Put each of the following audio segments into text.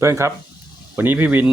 เพื่อนครับ วันนี้พี่วิน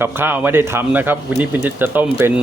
กับข้าวไม่ได้ทำนะครับ วันนี้เป็นจะต้มเป็น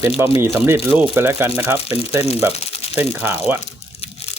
เป็นบะหมี่สำเร็จรูปกันแล้วกันนะครับ เป็นเส้นแบบเส้นขาวอะ่ะ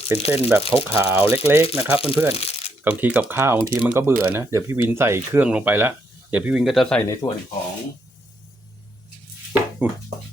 เป็นเส้นแบบขาวๆเล็ก ๆ นะครับ เพื่อนๆบางทีกับข้าวบางทีมันก็เบื่อนะเดี๋ยวพี่วินใส่เครื่องลงไปแล้วเดี๋ยวพี่วินก็จะใส่ในส่วนของ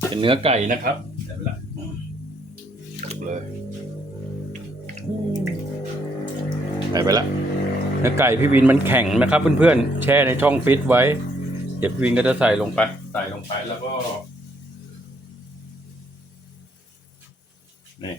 เป็นเนื้อไก่นะครับเดี๋ยวละเลยใส่ไปละ เนื้อไก่พี่วินมันแข็งนะครับ เพื่อนๆ แช่ในช่องฟิตไว้ เดี๋ยวพี่วินก็จะใส่ลงไป ใส่ลงไปแล้วก็ นี่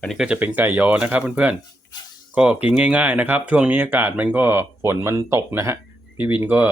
อันนี้ก็จะเป็นไก่ยอนะครับ เพื่อนๆ ก็กินง่าย ๆ นะครับ ช่วงนี้อากาศมันก็ฝนมันตกนะฮะ พี่วินก็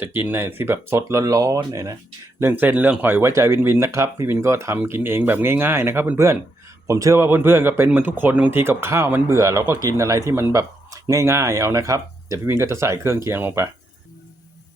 จะกินในที่แบบสดร้อนๆหน่ยนะ เรื่องเส้นเรื่องหอยไว้ใจวินวินนะครับ พี่วินก็ทำกินเองแบบง่าย ๆ นะครับ เพื่อนๆ ผมเชื่อว่าเพื่อนๆก็เป็นเหมือนทุกคนบางทีกับข้าวมันเบื่อเราก็กินอะไรที่มันแบบ ง่ายๆ เอานะครับ เดี๋ยวพี่วินก็จะใส่เครื่องเคียงลงไป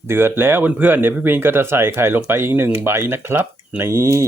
เดือดแล้วเพื่อนๆเดี๋ยวพี่วินก็จะใส่ไข่ลงไปอีกหนึ่งใบนะครับ นี่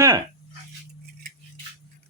ฮะ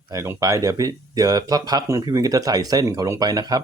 ใส่ลงไปเดี๋ยวพี่เดี๋ยวสักพักหนึงพี่วินก็จะใส่เส้นเขาลงไปนะครับ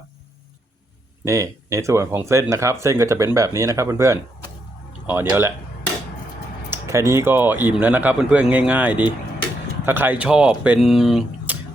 นี่ในส่วนของเส้นนะครับ เส้นก็จะเป็นแบบนี้นะครับ เพื่อนๆอ๋อเดี๋ยวแหละ แค่นี้ก็อิ่มแล้วนะครับ เพื่อนๆง่าย ๆ ดี ถ้าใครชอบเป็น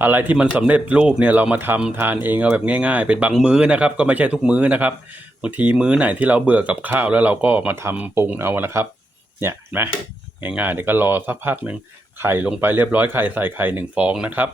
อะไรที่มันสำเร็จรูปเนี่ยเรามาทำทานเองเอาแบบง่าย ๆ เป็นบางมื้อนะครับ ก็ไม่ใช่ทุกมื้อนะครับบางทีมื้อไหนที่เราเบื่อกับข้าวแล้วเราก็มาทำปรุงเอานะครับ เนี่ยเห็นไหมง่ายๆเดี๋ยวก็รอสักพักหนึ่งไข่ลงไปเรียบร้อยไข่ใส่ไข่หนึ่งฟองนะครับ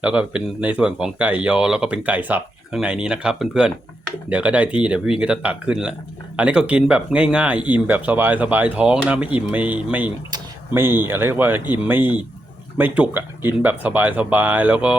แล้วก็เป็นในส่วนของไก่ยอแล้วก็เป็นไก่สับข้างในนี้นะครับเพื่อนๆเดี๋ยวก็ได้ที่เดี๋ยวพี่วินก็จะตักขึ้นล้วอันนี้ก็กินแบบง่าย ๆ อิ่มแบบสบายๆท้องนะไม่อิ่มไม่ไม่ไม่อะไรเรียกว่าอิ่มไม่ ไม่จุกอะ กินแบบสบายๆแล้วก็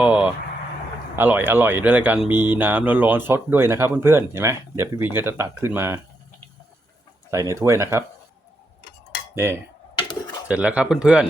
อร่อยอร่อยด้วยละกันมีน้ำร้อนๆซดด้วยนะครับเพื่อนๆเห็นไหมเดี๋ยวพี่วินก็จะตักขึ้นมา ใส่ในถ้วยนะครับนี่เสร็จแล้วครับเพื่อน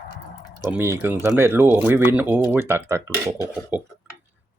ๆบะหมี่กึ่งสำเร็จรูปของพี่วินโอ้ยตักตักโคกโคกโคก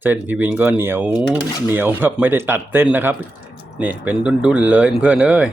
เส้นพี่วินก็เหนียวเหนียวแบบไม่ได้ตัดเส้นนะครับนี่เป็นดุนๆเลยเพื่อนเอ้ย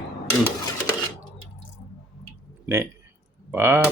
นี่ปั๊บ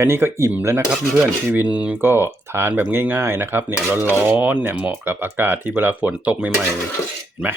ค่นี้ก็อิ่มแล้วนะครับเพื่อนๆพี่วินก็ทานแบบง่ายๆนะครับ เนี่ยร้อนๆเนี่ยเหมาะกับอากาศที่เวลาฝนตกใหม่ๆเห็นไหม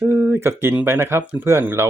เอ้ยก็กินไปนะครับเพื่อนๆเรา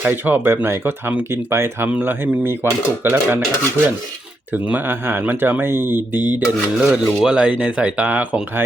ใครชอบแบบไหนก็ทำกินไปทำแล้วให้มันมีความสุขกันแล้วกันนะครับเพื่อนๆถึงมาอาหารมันจะไม่ดีเด่นเลิศหรูอะไรในสายตาของใคร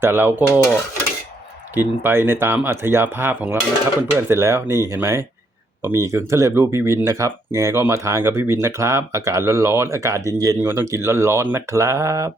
แต่เราก็กินไปในตามอัธยาภาพของเรานะครับเพื่อนๆเสร็จแล้วนี่เห็นไหม บะหมี่กึ่งทะเลรูปพี่วินนะครับไงก็มาทานกับพี่วินนะครับ อากาศร้อนๆอากาศเย็นๆก็ต้องกินร้อนๆนะครับ